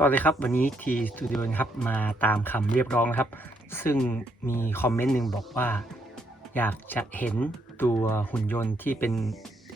สวัสดีครับ วันนี้ทีสตูดิโอนะครับมาตามคำเรียกร้องนะครับ ซึ่งมีคอมเมนต์หนึ่งบอกว่า อยากจะเห็นตัวหุ่นยนต์ที่เป็น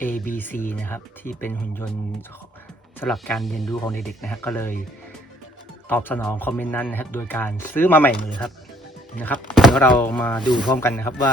A B C นะครับ ที่เป็นหุ่นยนต์สำหรับการเรียนรู้ของเด็กๆนะครับก็เลยตอบสนองคอมเมนต์นั้นนะครับ โดยการซื้อมาใหม่เลยครับนะครับเดี๋ยวเรามาดูพร้อมกันนะครับว่า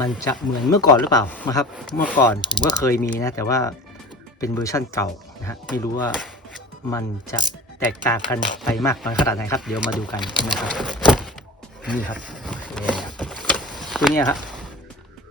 มันจะเหมือนเมื่อก่อนหรือเปล่านะครับ เมื่อก่อนผมก็เคยมีนะ แต่ว่าเป็นเวอร์ชั่นเก่านะฮะไม่รู้ว่ามันจะ แตกต่างกันไปมากน้อยขนาดไหนครับ เดี๋ยวมาดูกันนะครับ นี่ครับโอตัวนี้ครับ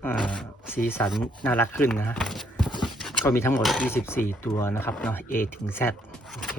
อ่าสีสันน่ารักขึ้นนะฮะก็มีทั้งหมด 24 ตัวนะครับเนาะ A ถึง Z โอเค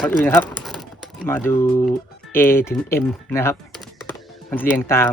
ก่อนอื่นนะครับ มาดู A ถึง M นะครับ มันเรียงตาม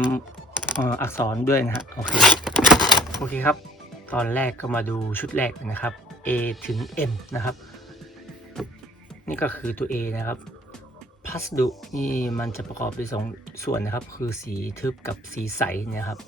อักษรด้วยนะฮะโอเคโอเคครับ ตอนแรกก็มาดูชุดแรกนะครับ A ถึง M นะครับ นี่ก็คือตัว A นะครับพัสดุนี่มันจะประกอบด้วยสองส่วนนะครับ คือสีทึบกับสีใสนะครับ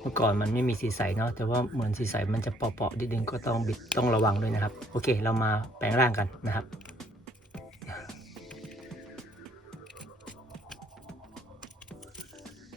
เมื่อก่อนมันไม่มีสีใสเนาะแต่ว่าเหมือนสีใสมันจะเปาะๆนิดนึงก็ต้องบิดต้องระวังด้วยนะครับ โอเค เรามาแปลงร่างกันนะครับ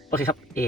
โอเคครับ A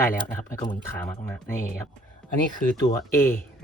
ได้แล้วนะครับแล้วก็หมุนขามาตรงนั้นนี่ครับ อันนี้คือตัว A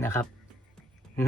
นะครับ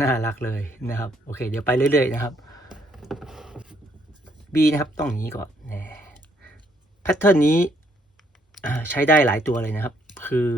น่ารักเลยนะครับ โอเค เดี๋ยวไปเรื่อยๆนะครับ B นะครับ ต้องนี้ก่อนนี่แพทเทิร์นนี้ใช้ได้หลายตัวเลยนะครับ คือ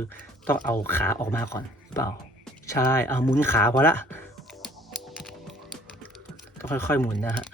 ต้องเอาขาออกมาก่อนเปล่า ใช่เอาหมุนขาพอละต้องค่อยๆหมุนนะฮะ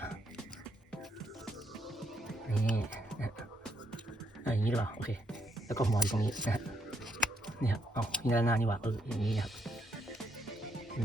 นี่อย่างนี้หรือเปล่าโอเค แล้วก็หมอนตรงนี้นะฮะ นี่ครับเอานี่ด้านหน้านี่หว่าเอออย่างนี้ครับ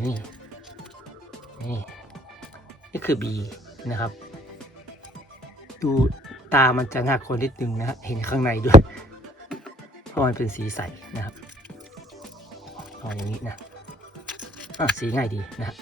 นี่นี่นี่คือ B นะครับ ดูตามันจะน่ากลัวนิดนึงนะฮะเห็นข้างในด้วยเพราะมันเป็นสีใสนะครับเอาอย่างนี้นะอะสีง่ายดีนะฮะ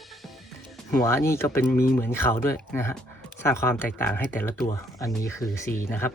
หัวนี่ก็เป็นมีเหมือนเขาด้วยนะฮะสร้างความแตกต่างให้แต่ละตัวอันนี้คือ C นะครับ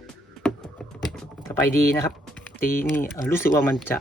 ต่อไปดีนะครับ ตีนี่รู้สึกว่ามันจะ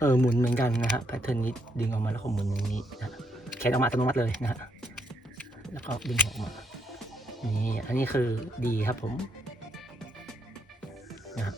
เออหมุนเหมือนกันนะฮะแพทเทิร์นนี้ดึงออกมาแล้วก็หมุนอย่างนี้นะแขนออกมาอัตโนมัติเลยนะฮะแล้วก็ดึงออกมานี่อันนี้คือดีครับผมนะ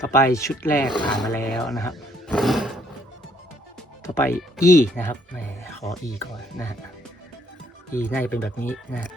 ต่อไปชุดแรกผ่านมาแล้วนะครับ ต่อไป E นะครับแหมขอ E ก่อนนะฮะ E น่าจะเป็นแบบนี้นะฮะ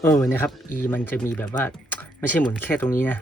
เออนะครับ E มันจะมีแบบว่าไม่ใช่หมุนแค่ตรงนี้นะ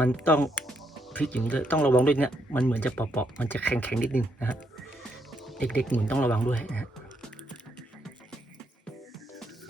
มันต้อง พลิกอย่างนี้ด้วยต้องระวังด้วยเนี่ยมันเหมือนจะเปาะๆมันจะแข็งๆนิดนึงนะฮะเด็กๆหมุนต้องระวังด้วยนะฮะ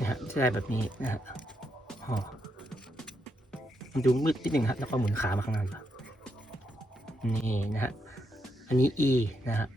นะฮะจะได้แบบนี้นะฮะอ๋อมันดูมืดนิดนึงฮะแล้วก็หมุนขามาข้างหน้านี่นะฮะอันนี้ E นะฮะ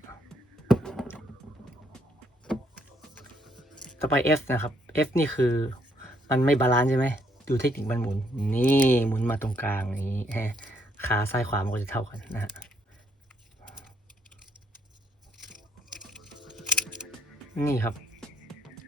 ต่อไป F นะครับ F นี่คือมันไม่บาลานซ์ใช่ไหมดูเทคนิคมันหมุน นี่หมุนมาตรงกลางอย่างนี้ฮะ ขาซ้ายขวามันก็จะเท่ากันนะฮะนี่ครับ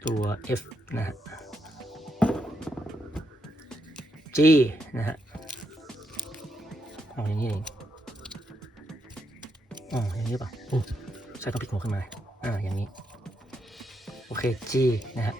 ตัว F นะฮะ G นะฮะอ๋ออย่างนี้เองอ๋ออย่างนี้เปล่าอู้ใช้ต้องพลิกหัวขึ้นมาอ่าอย่างนี้ โอเค G นะฮะ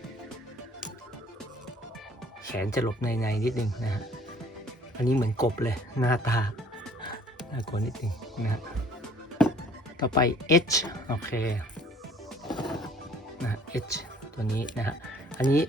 แขนจะหลบในในนิดนึงนะฮะ อันนี้เหมือนกบเลย หน้าตา น่ากลัวนิดนึงนะฮะต่อไป H โอเคนะฮะ H ตัวนี้นะฮะอันนี้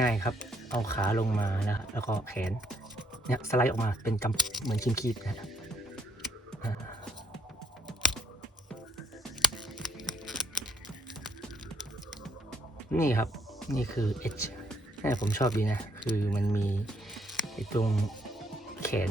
ง่ายๆครับเอาขาลงมานะฮะแล้วก็แขนเนี่ยสไลด์ออกมาเป็นกำเหมือนคีบๆนะฮะอ่านี่ครับนี่คือ H นี่ผมชอบดีนะ คือมันมีไอ้ตรงแขน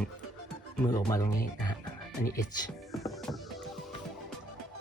มือออกมาตรงนี้ นะฮะอันนี้ H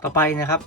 ต่อไปนะครับ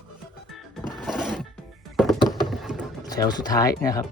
แถวสุดท้ายนะครับ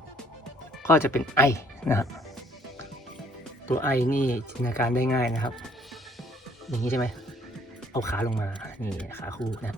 ก็จะเป็น I นะครับตัว I นี่จินตนาการได้ง่ายนะครับ อย่างนี้ใช่ไหมเอาขาลงมา นี่ขาคู่นะ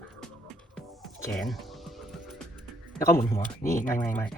แขน แล้วก็หมุนหัว นี่ง่ายๆมาก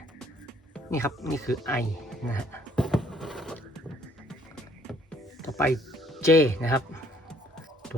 นี่ครับ นี่คือ I นะฮะ ต่อไป J นะครับ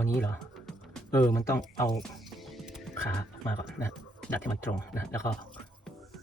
ตัวนี้เหรอ เออ มันต้องเอาขามาก่อนนะ ดัดให้มันตรงนะ แล้วก็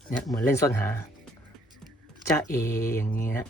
เนี่ย เหมือนเล่นซ่อนหาจ้าเออย่างนี้นะ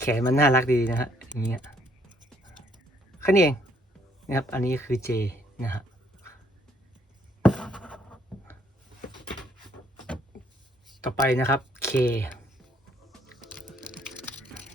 แขนมันน่ารักดีนะฮะอย่างเงี้ยแค่นี้เองนะครับ อันนี้คือเจนะฮะต่อไปนะครับ K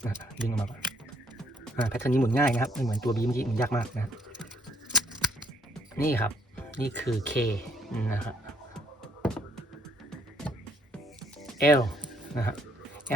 นะดึงออกมาก่อนแพทเทิร์นนี้หมุนง่ายนะครับไม่เหมือนตัว B เมื่อกี้หมุนยากมากนะ นี่ครับ นี่คือ K นะครับ L นะครับ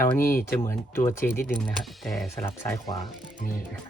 L นี่จะเหมือนตัว J นิดนึงนะครับแต่สลับซ้ายขวา นี่นะ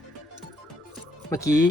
เมื่อกี้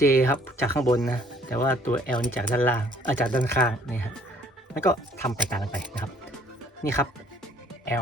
J ครับจากข้างบนนะ แต่ว่าตัว L นี่จากด้านล่างเออจากด้านข้างนี่ครับแล้วก็ทำแตกต่างกันไปนะครับ นี่ครับ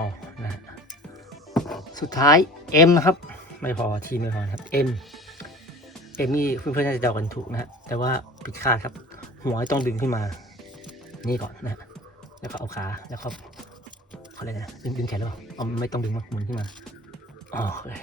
L นะ สุดท้าย M นะครับ ไม่พอทีไม่พอนะครับ M M นี่เพื่อนๆน่าจะเดากันถูกนะฮะแต่ว่าผิดคาดครับ หัวต้องดึงขึ้นมา นี่ก่อนนะฮะแล้วก็เอาขาแล้วก็เขาเรียกอะไรนะดึงดึงแขนหรือเปล่าเอาไม่ต้องดึงมาหมุนขึ้นมาอ๋อโอเค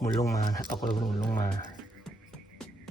หมุนลงมานะเอากระหมุนลงมา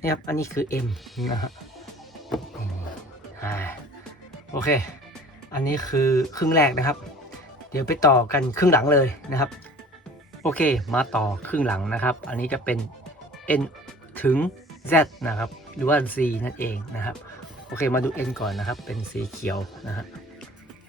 นี่ครับอันนี้คือ M นะฮะอ่าโอเค อันนี้คือครึ่งแรกนะครับ เดี๋ยวไปต่อกันครึ่งหลังเลยนะครับ โอเค มาต่อครึ่งหลังนะครับ อันนี้จะเป็น n ถึง z นะครับ หรือว่า z นั่นเองนะครับ โอเคมาดู n ก่อนนะครับ เป็นสีเขียวนะฮะ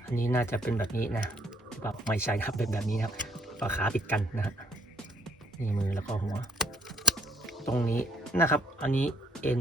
อันนี้น่าจะเป็นแบบนี้นะแบบไม่ใช่นะครับ เป็นแบบนี้นะครับฝ่าขาติดกันนะฮะ นี่มือแล้วก็หัว ตรงนี้นะครับ อันนี้ n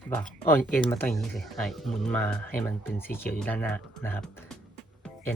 หรือเปล่าอ๋อ n มันต้องอย่างนี้สิไอ้หมุนมาให้มันเป็นสีเขียวอยู่ด้านหน้านะครับ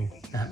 n นะฮะ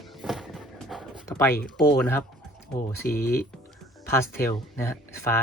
ต่อไป o นะครับ o สีพาสเทลนะฮะ ฟ้า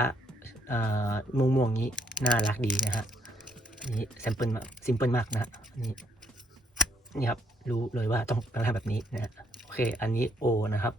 ม่วงม่วงๆนี้น่ารักดีนะฮะอันนี้แซมเปิลมากซิมเปิลมากนะฮะนนี้นี่ครับรู้เลยว่าต้องต้องทำแบบนี้นะฮะโอเค อันนี้ o นะครับ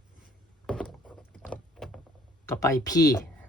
ต่อไป p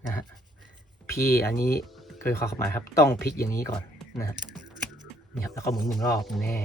นะฮะ p อันนี้เกินความหมายครับต้องพลิกอย่างนี้ก่อนนะฮะนี่ครับแล้วก็หมุนหนึ่งรอบแน่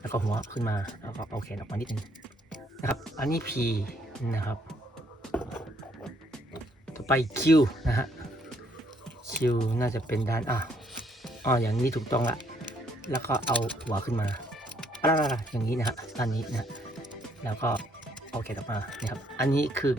แล้วก็หัวขึ้นมาแล้วก็เอาแขนออกมานิดนึงนะครับ อันนี้ P นะครับ ต่อไป Q นะฮะ Q น่าจะเป็นด้านอะอ๋ออย่างนี้ถูกต้องละ แล้วก็เอาหัวขึ้นมาอะไรอย่างนี้นะฮะด้านนี้นะแล้วก็เอาแขนออกมานะครับ อันนี้คือ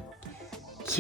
Q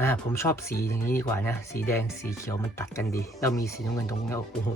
อ่าผมชอบสีอย่างนี้ดีกว่านะ สีแดงสีเขียวมันตัดกันดีแล้วมีสีน้ำเงินตรงนี้โอ้โห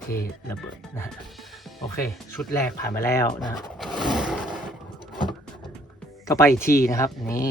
เทระเบิดนะฮะโอเค ชุดแรกผ่านมาแล้วนะฮะต่อไปทีนะครับ นี่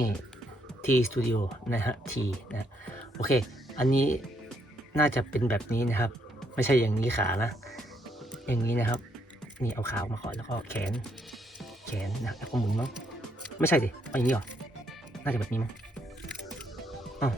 ทีสตูดิโอนะฮะทีนะ โอเค อันนี้ น่าจะเป็นแบบนี้นะครับ ไม่ใช่อย่างนี้ขานะ อย่างนี้นะครับ นี่เอาขาออกมาก่อนแล้วก็แขน แขนนะแล้วก็หมุนมั้งไม่ใช่ดิเอาอย่างนี้หรอน่าจะแบบนี้มั้งอ๋อ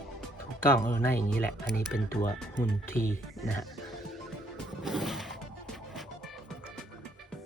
ถูกต้องเออน่าอย่างนี้แหละ อันนี้เป็นตัวหุ่นทีนะฮะ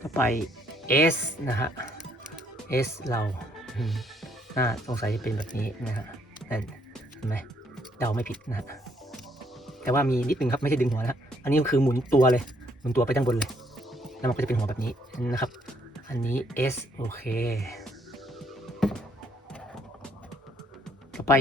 ต่อไป S นะฮะ S เราอืมน่าสงสัยจะเป็นแบบนี้นะฮะนั่นเห็นไหมเดาไม่ผิดนะฮะ แต่ว่ามีนิดนึงครับไม่ใช่ดึงหัวนะอันนี้คือหมุนตัวเลย หมุนตัวไปด้านบนเลย แล้วมันก็จะเป็นหัวแบบนี้นะครับ อันนี้ S โอเค ต่อไป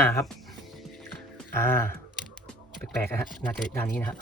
R ครับ R แปลกๆนะฮะ น่าจะด้านนี้นะฮะ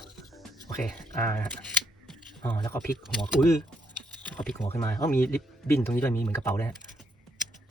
โอเค R นะอ๋อ แล้วก็พลิกหัว อุ้ยแล้วก็พลิกหัวขึ้นมาก็มีลิปบิ้นตรงนี้ด้วย มีเหมือนกระเป๋าด้วยนะ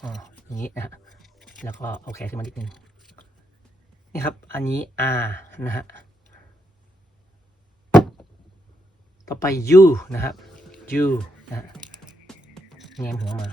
อ๋ออย่างนี้นะฮะ แล้วก็เอาแขนขึ้นมานิดนึง นี่ครับ อันนี้ R นะฮะ ต่อไป U นะครับ U นะฮะแง้มหัวมา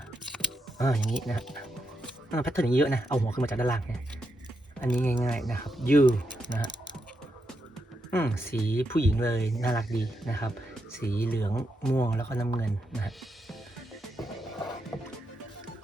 อ่าอย่างนี้นะฮะแพทเทิร์นอย่างเยอะนะ เอาหัวขึ้นมาจากด้านล่างเนี่ย อันนี้ง่ายๆนะครับ U นะฮะอืมสีผู้หญิงเลย น่ารักดีนะครับ สีเหลืองม่วงแล้วก็น้ำเงินนะฮะ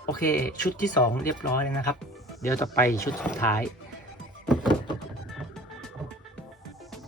โอเค ชุดที่สองเรียบร้อยแล้วนะครับ เดี๋ยวต่อไปชุดสุดท้าย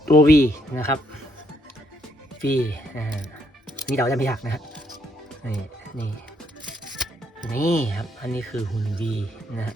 ตัว V นะครับ V นี่เดาได้ไม่ยากนะฮะนี่นี่นี่ครับ อันนี้คือหุ่น V นะฮะ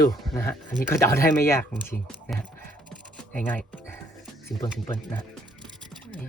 W นะฮะ อันนี้ก็เดาได้ไม่ยากจริงๆนะฮะง่ายๆสิมเปิลสิมเปิลนะฮะนี่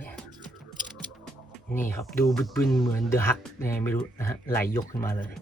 นี่ครับดูบึดบึนเหมือนเดอะฮักยังไงไม่รู้นะฮะไหลยกขึ้นมาเลย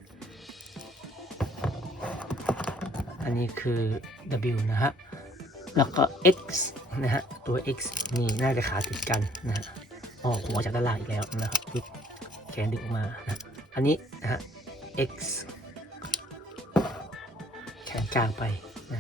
อันนี้คือ W นะฮะ แล้วก็ X นะฮะ ตัว X นี่น่าจะขาติดกันนะฮะอ๋อหัวจากด้านล่างอีกแล้วนะครับ X แขนดึงออกมานะอันนี้นะฮะ X แขนกลางไปนะ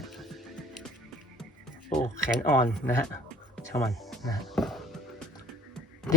โอ้แขนอ่อนนะฮะช่างมันนะฮะเด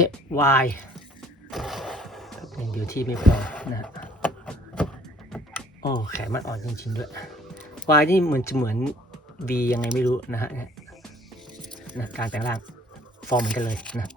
Y ยังอยู่ที่ไม่พอนะฮะโอ้แขนมันอ่อนจริงๆด้วย Y นี่เหมือนจะเหมือน V ยังไงไม่รู้นะฮะนะการแปลงร่างฟอร์มเหมือนกันเลยนะ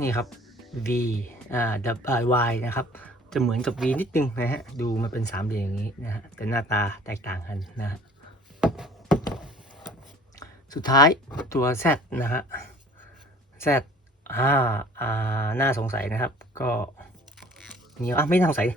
นี่ครับ V อ่า Y นะครับจะเหมือนกับ V นิดนึงนะฮะดูมันเป็นสามเหลี่ยมอย่างนี้นะฮะแต่หน้าตาแตกต่างกันนะฮะสุดท้ายตัว Z นะฮะ Z อ่าอ่าน่าสงสัยนะครับ ก็นี่อะไม่น่าสงสัย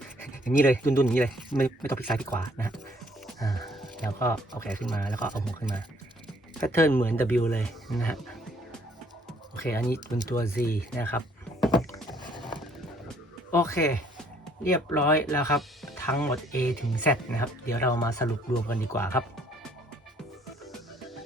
อย่างนี้เลยดุนๆอย่างนี้เลยไม่ไม่ต้องพลิกซ้ายพลิกขวานะฮะอ่า แล้วก็เอาแขนขึ้นมาแล้วก็เอาหัวขึ้นมาแพทเทิร์นเหมือน W เลยนะฮะโอเค อันนี้เป็นตัว Z นะครับ โอเค เรียบร้อยแล้วครับ ทั้งหมด A ถึง Z นะครับ เดี๋ยวเรามาสรุปรวมกันดีกว่าครับ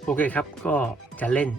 โอเคครับก็จะเล่น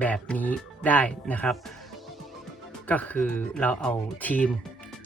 แบบนี้ได้นะครับ ก็คือเราเอาทีม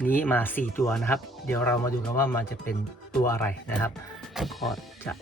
นี้มา 4 ตัวนะครับ เดี๋ยวเรามาดูกันว่ามันจะเป็นตัวอะไรนะครับ ก็จะ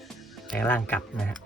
แปลงร่างกลับนะฮะ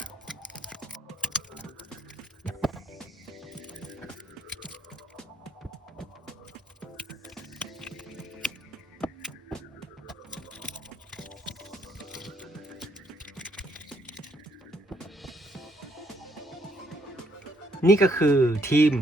นี่ก็คือทีม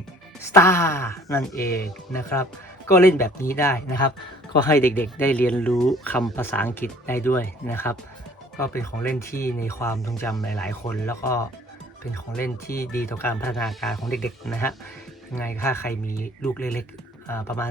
Star นั่นเองนะครับ ก็เล่นแบบนี้ได้นะครับ ก็ให้เด็กๆได้เรียนรู้คำภาษาอังกฤษได้ด้วยนะครับ ก็เป็นของเล่นที่ในความทรงจำหลาย ๆ คน แล้วก็เป็นของเล่นที่ดีต่อการพัฒนาการของเด็ก ๆ นะฮะยังไงถ้าใครมีลูกเล็กๆอ่าประมาณ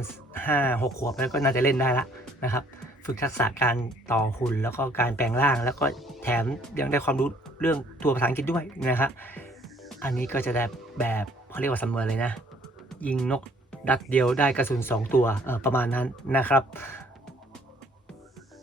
5-6 ขวบแล้วก็น่าจะเล่นได้ละนะครับ ฝึกทักษะการต่อหุ่นแล้วก็การแปลงร่าง แล้วก็แถมยังได้ความรู้เรื่องตัวภาษาอังกฤษด้วยนะฮะอันนี้ก็จะได้แบบเขาเรียกว่าซัมเมอร์เลยนะ ยิงนกดัดเดียวได้กระสุน 2 ตัวเออประมาณนั้นนะครับ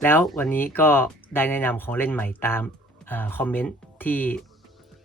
แล้ววันนี้ก็ได้แนะนำของเล่นใหม่ตามอคอมเมนต์ที่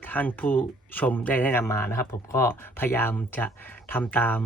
ท่านผู้ชมได้แนะนำมานะครับ ผมก็พยายามจะทำตาม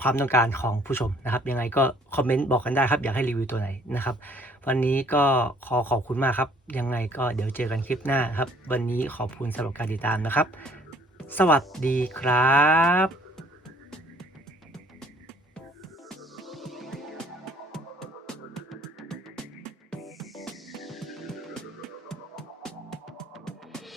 ความต้องการของผู้ชมนะครับ ยังไงก็คอมเมนต์บอกกันได้ครับ อยากให้รีวิวตัวไหนนะครับ วันนี้ก็ขอขอบคุณมากครับ ยังไงก็เดี๋ยวเจอกันคลิปหน้าครับ วันนี้ขอบคุณสำหรับการติดตามนะครับ สวัสดีครับ